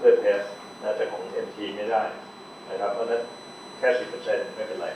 เพื่อเทสนะแต่ของ MT ไม่ได้นะครับเพราะฉะนั้นแค่สิบเปอร์เซ็นต์ไม่เป็นไร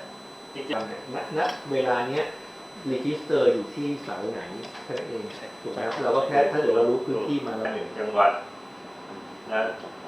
จริงๆณณเวลาเนี้ยรีจิสเตอร์อยู่ที่เสาไหนแค่นั้นเองถูกไหมเราก็แค่ถ้าเกิดเรารู้พื้นที่มาแล้วหนึ่งจังหวัดนะ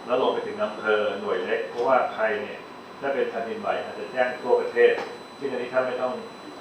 แล้วลงไปถึงอำเภอหน่วยเล็ก เพราะว่าใครเนี่ยถ้าเป็นแผ่นดินไหวอาจจะแจ้งทั่วประเทศ ที่อันนี้ท่านไม่ต้อง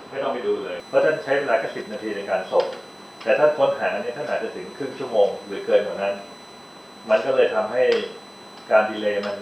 ไม่ต้องไปดูเลย เพราะท่านใช้เวลาแค่สิบนาทีในการส่งแต่ถ้าค้นหาเนี่ยท่านอาจจะถึงครึ่งชั่วโมงหรือเกินกว่านั้น มันก็เลยทำให้ การดีเลย์มัน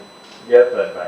เยอะเกินไป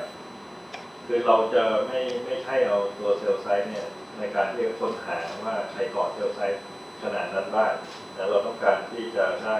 คือเราจะไม่ไม่ใช่เอาตัวเซลล์ไซต์เนี่ยในการที่จะค้นหาว่าใครก่อเซลล์ไซต์ขนาดนั้นบ้างแต่เราต้องการที่จะได้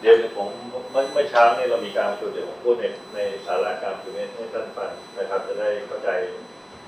เดี๋ยวผมเมื่อเมื่อเช้าเนี่ยเรามีการประชุมเดี๋ยวผมพูดในในสาระการประชุมให้ให้ท่านฟังนะครับ จะได้เข้าใจ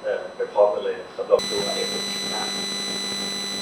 เอ่อไปพร้อมกันเลยสำหรับดูเอกได้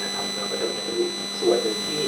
นะครับเราก็จะมีส่วนหนึ่งที่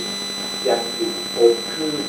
ยังอยู่บนคลื่น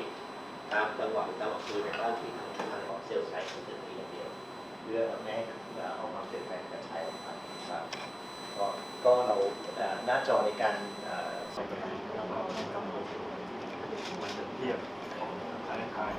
ต์ตามจังหวัดตามอำเภอในบ้านที่ทางางของเซลล์ไซต์ของจะมีอย่างเดียวเพื่อไม่ให้เอาความเปลี่ยนแปลงการใช้ออกไปครับก็ก็เราหน้าจอในการเอ่อส่งไปทางมันจะเทียบของคล้ายคล้าย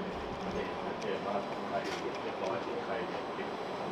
มันจะเห็นชัดเจนว่าของใครเรียบร้อยของใครเนี่ยติดขน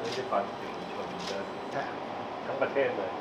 ไม่ใช่ฟังถึงชนเดินทั้งประเทศเลย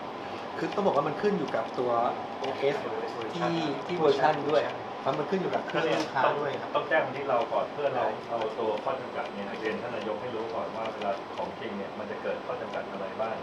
คือต้องบอกว่ามันขึ้นอยู่กับตัว OS ที่ที่เวอร์ชันด้วย เพราะมันขึ้นอยู่กับเครื่องลูกค้าต้องด้วยครับ ต้องแจ้งที่เราก่อนเพื่อเราเอาตัวข้อจำกัดเนี่ยเรียนท่านนายกให้รู้ก่อนว่าเวลาของจริงเนี่ยมันจะเกิดข้อจำกัดอะไรบ้าง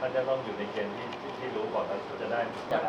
ท่านจะต้องอยู่ในเกณฑ์ที่ที่ที่รู้ก่อนแล้วจะได้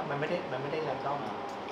มันไม่ได้มันไม่ได้แรนดอม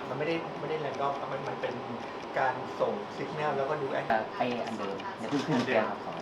มันไม่ได้ไม่ได้แรนดอมมันมันเป็นการส่งสัญญาณแล้วก็ดูแอคไออันเดิมเนี่ยเพิ่งขึ้นเดียวครับสอง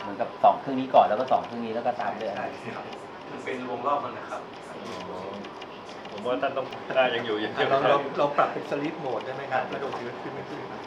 เหมือนกับสองเครื่องนี้ก่อนแล้วก็สองเครื่องนี้แล้วก็ตามด้วยอันนี้มันเป็นวงรอบมันนะครับ ผมว่าท่านต้องน่ายังอยู่ยังอยู่เราเราเราปรับเป็นสลิปโหมดได้ไหมครับแล้วดูยืดขึ้นไม่ขึ้นนะ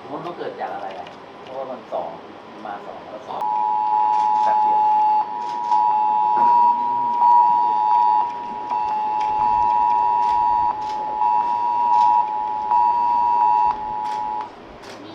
ผมว่ามันเกิดจากอะไรอะเพราะว่ามันสองมาสองแล้วสองแป๊บเดียว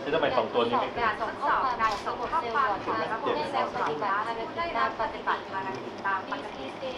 ที่ทำไมสองตัวนี้ไม่ขึ้น การทดสอบการส่งข้อความของระบบเซลล์ปฏิบัติได้รับปฏิบัติภารกิจตามปกติก็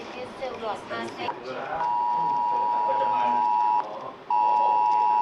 จะมา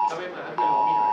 ถ้าไม่เหมือนถ้าเป็นของพี่หน่อ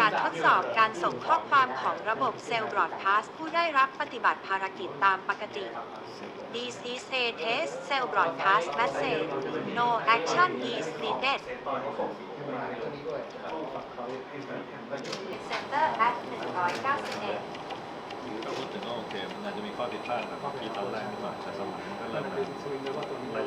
การทดสอบการส่งข้อความของระบบเซลล์บรอดคาสผู้ได้รับปฏิบัติภารกิจตามปกติ DCC Test Cell Broadcast Message No action is needed Center at 191 ผิดพลาดแบบที่ตอนแรกนี่หว่าแต่สมัยมันก็เริ่ม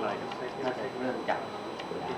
ไล่ๆกันน่าจะเริ่มจาก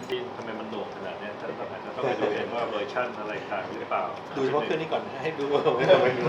ที่ทำไมมันโด่งขนาดเนี้ยท่านต้อาจจะต้องไปดูเองว่าเวอร์ชันอะไรต่างหรือเปล่า ดูเฉพาะเครื่องนี้ก่อนให้ดูว่าไม่ดู